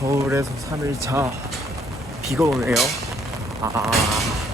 서울에서 3일차 비가 오네요. 아,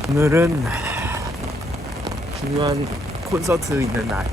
오늘은 중요한 콘서트 있는 날.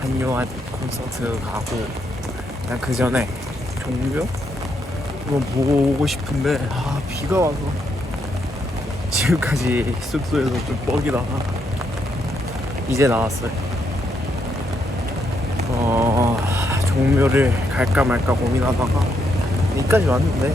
한요한 콘서트 가고, 일단 그 전에 종묘? 이거 보고 싶은데, 아, 비가 와서 지금까지 숙소에서 좀 뻑이다가 이제 나왔어요. 어, 종묘를 갈까 말까 고민하다가 여기까지 왔는데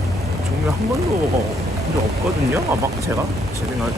종묘 한 번도 본 적 없거든요. 아마 제가 제 생각에.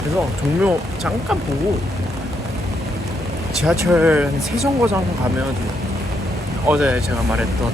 그래서 종묘 잠깐 보고 지하철 한 세정거장 가면 어제 제가 말했던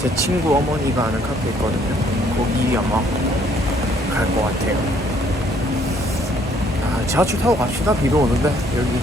제 친구 어머니가 아는 카페 있거든요. 거기 아마 갈 것 같아요. 아, 지하철 타고 갑시다. 비도 오는데 여기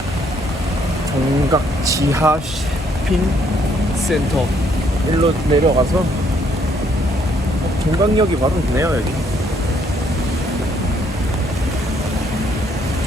종각 지하 쇼핑 센터 일로 내려가서 어, 종각역이 바로 있네요 여기.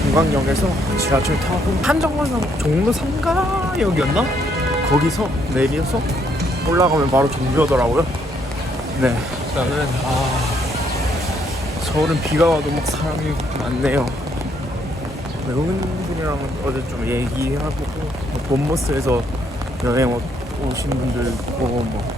종각역에서 지하철 타고 한정거장 종로 3가역이었나? 거기서 내려서 올라가면 바로 종묘더라고요. 네. 일단은 아. 서울은 비가 와도 막 사람이 많네요. 외국인분이랑 어제 좀 얘기하고 뭐 본모스에서 여행 오- 오신 분들 있고 뭐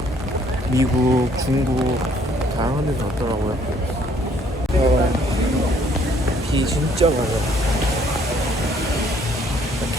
미국, 중국 다양한 데서 왔더라고요. 어, 비 진짜 많아요.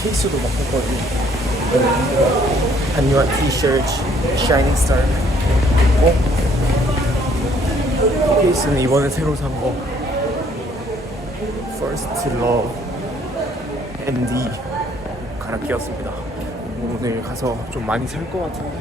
케이스도 막 했거든요. 한유한 티셔츠, 샤이닝 스타. 어? 케이스는 이번에 새로 산 거. First Love 앤디 갈아 끼웠습니다. 오늘 가서 좀 많이 살 것 같은데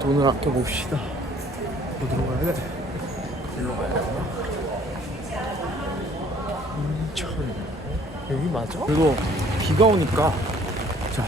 돈을 아껴 봅시다. 어디로 가야 돼? 일로 가야 되나? 인천 여기 맞아? 그리고 비가 오니까 자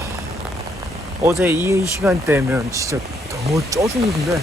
어제 이 시간대면 진짜 더 쪄죽는데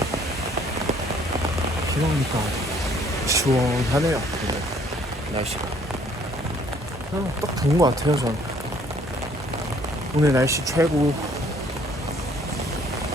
비가 오니까 시원하네요. 날씨가. 그냥 딱 좋은 것 같아요, 전. 오늘 날씨 최고.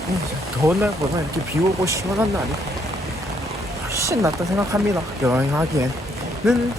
음, 더운 날보다 이렇게 비 오고 시원한 날이 훨씬 낫다 생각합니다. 여행하기에는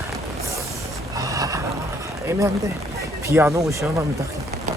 아, 애매한데 비 안 오고 시원합니다.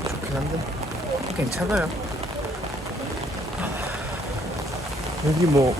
좋긴 한데 괜찮아요. 여기 뭐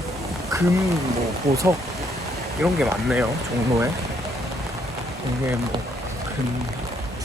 금, 뭐 보석 이런 게 많네요. 종로에. 이게 뭐 금,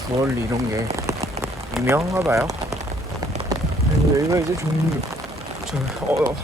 주얼리 이런 게 유명한가 봐요. 여기가 이제 종류 저 어,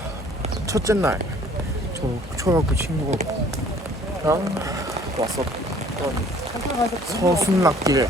첫째 날 저 초등학교 친구랑 왔었던 서순락길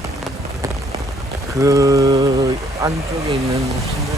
그 안쪽에 있는 곳인데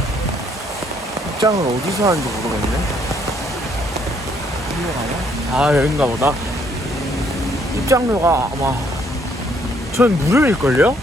입장을 어디서 하는지 모르겠네. 아 여긴가 보다. 입장료가 아마 전 무료일걸요?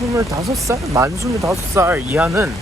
25살? 만 25살 이하는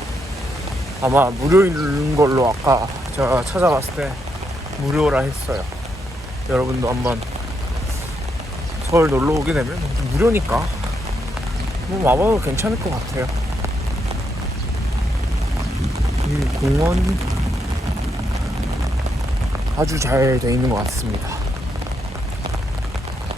아마 무료인 걸로 아까 제가 찾아봤을 때 무료라 했어요. 여러분도 한번 서울 놀러 오게 되면 무료니까 뭐 와봐도 괜찮을 것 같아요. 이 공원 아주 잘 돼 있는 것 같습니다.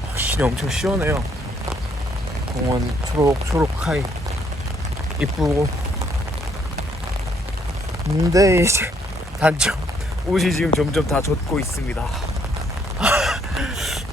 확실히 엄청 시원해요. 공원 초록초록하이 이쁘고 근데 이제 단점 옷이 지금 점점 다 젖고 있습니다.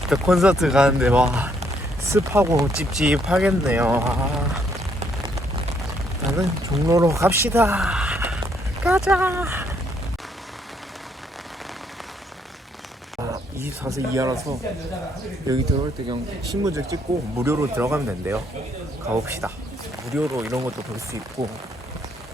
또 콘서트 가는데 와 습하고 찝찝하겠네요. 아, 나는 종로로 갑시다. 가자. 24세 이하라서 여기 들어올 때 그냥 신분증 찍고 무료로 들어가면 된대요. 가봅시다. 무료로 이런 것도 볼 수 있고.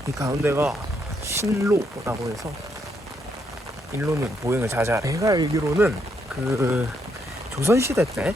이 가운데가 신로라고 해서 일로는 보행을 자제하라. 내가 알기로는 그 조선시대 때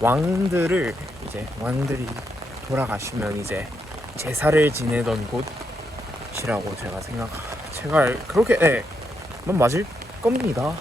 왕들을 이제 왕들이 돌아가시면 이제 제사를 지내던 곳이라고 제가 생각 제가 알- 그렇게 예, 만 맞을 겁니다.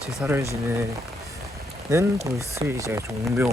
제사를 지내는 곳이 이제 종묘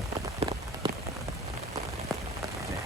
네.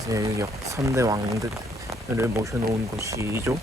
이제 여기 3대 왕들을 모셔놓은 곳이죠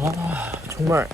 와 정말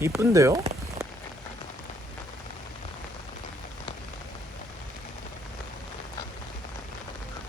이쁜데요?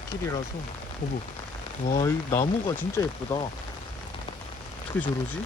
길이라서 어머 와이 나무가 진짜 예쁘다 어떻게 저러지?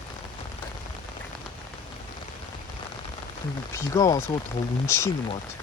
그리고 비가 와서 더 운치 있는 것 같아요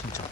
진짜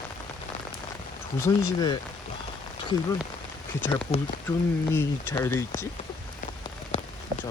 조선시대 와, 어떻게 이런 게잘 보존이 잘 돼 있지?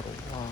진짜로. 와.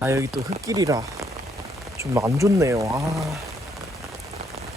아 여기 또 흙길이라 좀 안 좋네요. 아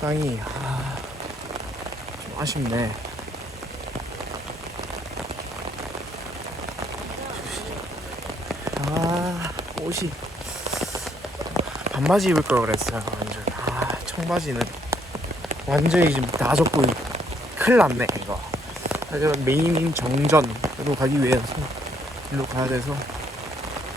땅이 아, 좀 아쉽네. 아 옷이 반바지 입을 걸 그랬어요 완전. 아 청바지는 완전히 지금 다 젖고 있- 큰일 났네 이거. 하지만 메인인 정전 으로 가기 위해서 일로 가야 돼서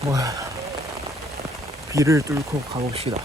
뭐 비를 뚫고 가봅시다.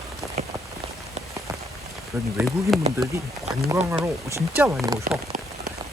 여기 외국인 분들이 관광하러 진짜 많이 오셔.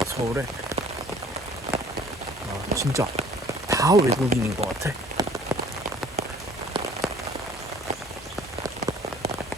서울에. 아 진짜 다 외국인인 것 같아.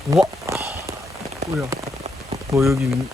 우와. 뭐야? 뭐 여기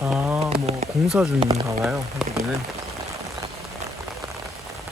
아 뭐 공사 중인가 봐요 여기는.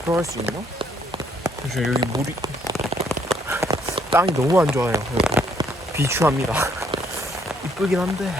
들어갈 수 있나? 잠시만 여기 물이. 땅이 너무 안 좋아요 여기. 비추합니다. 이쁘긴 한데.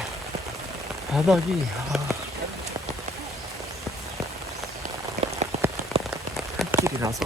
바닥이 아... 흙길이라서.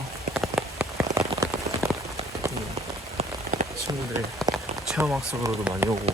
음, 친구들 체험학습으로도 많이 오고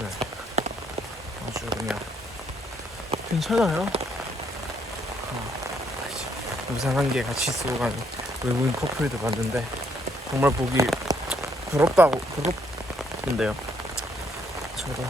네 아주 그냥 괜찮아요. 아, 아이씨, 영상 한 개 같이 쓰고 간 외국인 커플도 봤는데 정말 보기 부럽다고 부럽던데요. 저도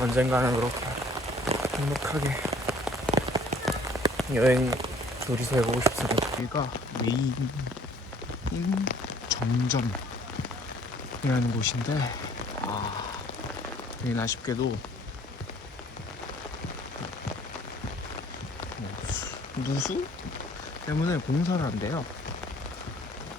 언젠가는 그렇게 행복하게 여행 둘이서 해보고 싶습니다. 여기가 메인 정전이라는 곳인데 아 여기는 아쉽게도 누수? 때문에 공사를 한대요.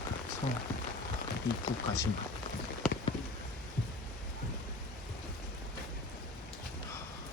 그래서 입구까지만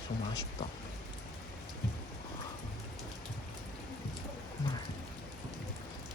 정말 아쉽다.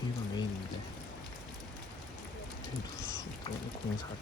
여기가 메인인데. 누수 때문에 공사를.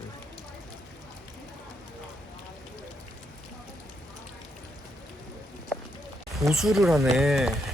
보수를 하네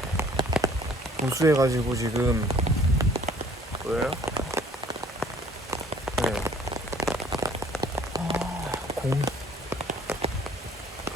보수해가지고 지금 뭐예요? 네. 아, 공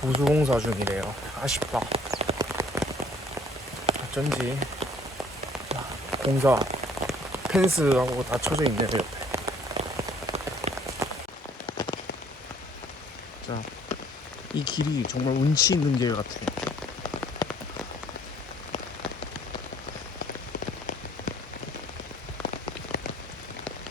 보수공사 중이래요. 아쉽다. 어쩐지 아, 공사 펜스하고 다 쳐져 있네요. 옆에. 자, 이 길이 정말 운치 있는 길 같아요.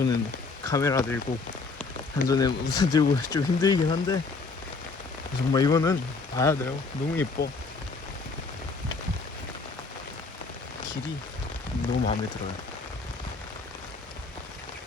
한 손은 카메라 들고 한 손에 우산 들고 좀 힘들긴 한데 정말 이거는 봐야 돼요. 너무 예뻐. 길이 너무 마음에 들어요.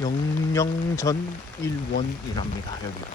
영영전 일원이랍니다 여기가.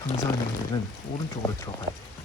항상 여기는 오른쪽으로 들어가야 돼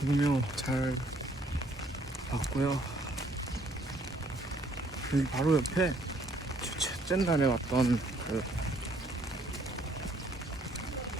종료 잘 봤고요. 여기 바로 옆에 첫째 날에 왔던 그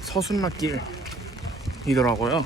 서순락길이더라고요.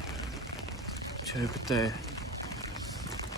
제가 그때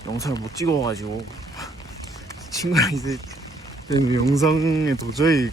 영상을 못 찍어가지고 친구랑 있을 때는 영상에 도저히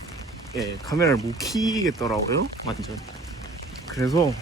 예, 카메라를 못 키겠더라고요. 완전. 그래서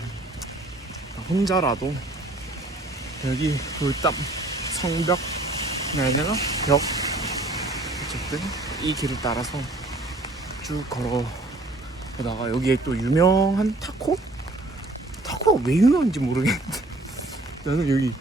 혼자라도 여기 돌담 성벽 해야 되나? 벽 어쨌든 이 길을 따라서 쭉쭉 걸어 보다가 여기에 또 유명한 타코? 타코가 왜 유명한지 모르겠는데 나는 여기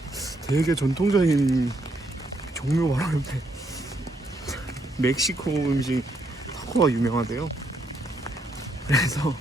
되게 전통적인 종묘 바로 옆에 멕시코 음식 타코가 유명하대요. 그래서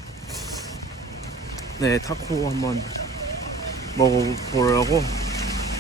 네 타코 한번 먹어보려고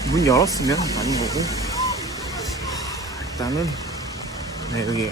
문 열었으면 가는 거고. 일단은 네 여기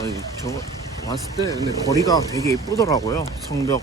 여기 저 왔을 때 근데 거리가 되게 예쁘더라고요. 성벽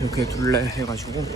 이렇게 둘레 해가지고.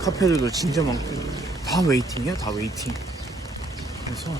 카페들도 진짜 많고. 다 웨이팅이야 다 웨이팅. 그래서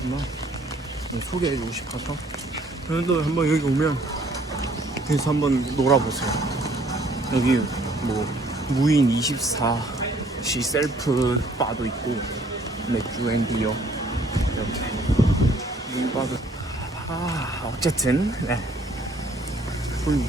한번 소개해주고 싶어서. 여러분도 한번 여기 오면 그래서 한번 놀아보세요. 여기 뭐 무인 24 시 셀프 바도 있고 맥주 앤 비어. 이렇게. 무인 바도. 아 어쨌든 네. 그리고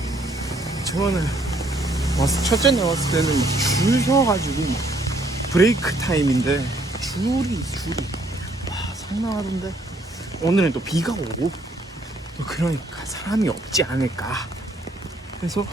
저는 왔을 첫째 날 왔을 때는 줄 서가지고 막 브레이크 타임인데 줄이 줄이. 와 상당하던데. 오늘은 또 비가 오고 또 그러니까 사람이 없지 않을까 해서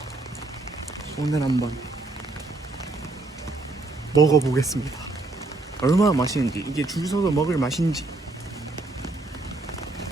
오늘 한번 먹어보겠습니다. 얼마나 맛있는지 이게 줄 서서 먹을 맛인지.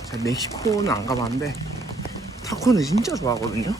제가 멕시코는 안 가봤는데 타코는 진짜 좋아하거든요.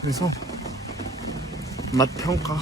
그래서 맛 평가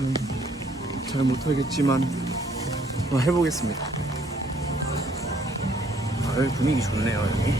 음, 잘 못하겠지만 해보겠습니다. 아, 여기 분위기 좋네요 여기.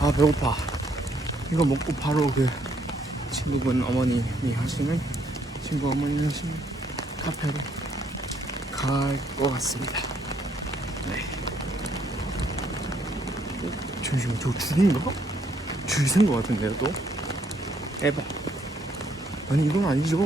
아 배고파. 이거 먹고 바로 그 친구분 어머님이 하시는 친구 어머님이 하시는 카페로 갈 것 같습니다. 네. 어, 잠시만 저 줄인가? 줄센것 같은데요 또? 에바. 아니 이건 아니죠.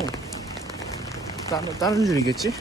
다른, 다른 줄이겠지?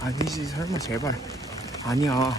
아니지 설마 제발. 아니야.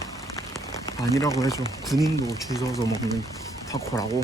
아니라고 해줘. 군인도 줄 서서 먹는 타코라고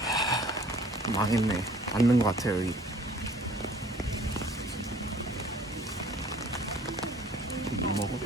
하, 망했네. 맞는 것 같아요 여기. 못 먹어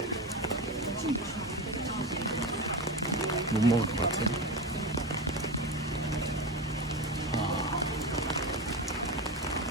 못 먹을 것 같아.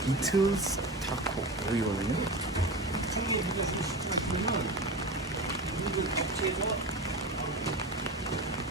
비트스 타코. 여기거든요.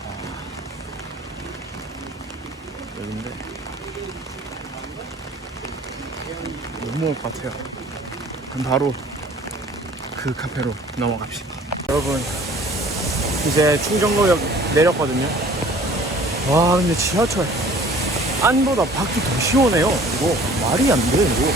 아, 여긴데 못 먹을 것 같아요. 그럼 바로 그 카페로 넘어갑시다. 여러분 이제 충정로역 내렸거든요. 와 근데 지하철 안보다 밖이 더 시원해요. 이거 말이 안 돼, 이거.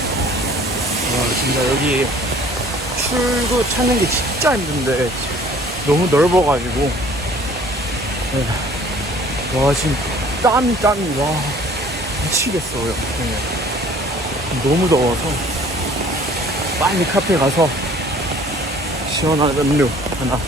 와, 진짜 여기 출구 찾는 게 진짜 힘든데 너무 넓어가지고. 네. 와, 지금 땀이 땀이 와 미치겠어요. 네. 너무 더워서 빨리 카페 가서 시원한 음료 하나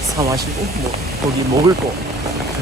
사 마시고 뭐 거기 먹을 거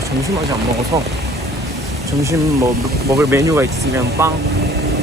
점심 아직 안 먹어서 점심 뭐 먹을 메뉴가 있으면 빵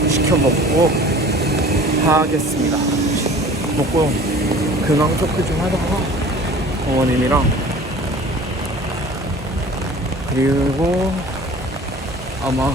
시켜 먹고 하겠습니다. 먹고 근황 토크 좀 하다가 어머님이랑 그리고 아마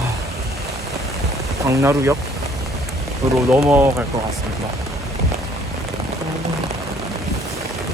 광나루역으로 넘어갈 것 같습니다.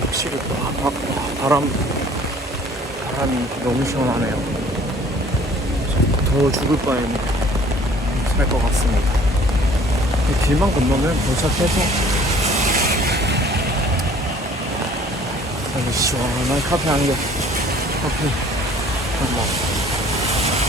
확실히 바, 바, 바람 바람이 너무 시원하네요. 더 죽을 바에는 살것 같습니다. 길만 건너면 도착해서 시원한 카페 한 개, 커피, 뭐,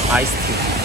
아이스티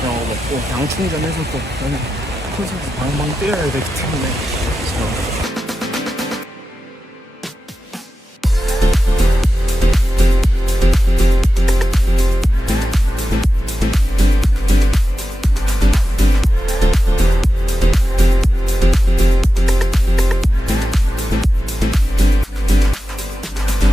이런 거 먹고 양 충전해서 또 저는 콘서트 방방 뛰어야 되기 때문에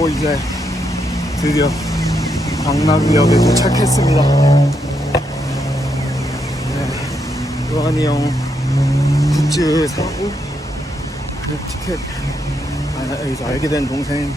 하고 이제 드디어 광남역에 도착했습니다. 네, 요한이 형 굿즈 사고 그 티켓 아, 여기서 알게 된 동생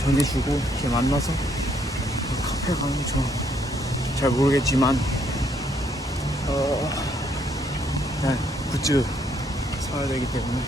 전해주고 이렇게 만나서 그 카페 가는 저잘 모르겠지만 어 네, 굿즈 사야 되기 때문에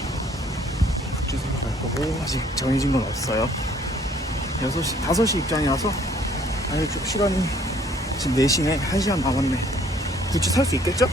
굿즈 사러 갈 거고 아직 정해진 건 없어요 6시, 5시 입장이라서 아니 좀 시간이 지금 4시네. 1시간 남았네. 굿즈 살수 있겠죠?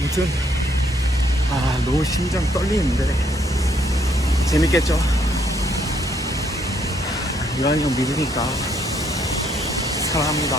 아무튼 아 너무 심장 떨리는데 재밌겠죠? 유한이 형 믿으니까 사랑합니다.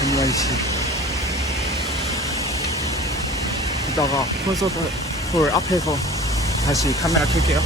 김유한 씨. 이따가 콘서트 홀 앞에서 다시 카메라 켤게요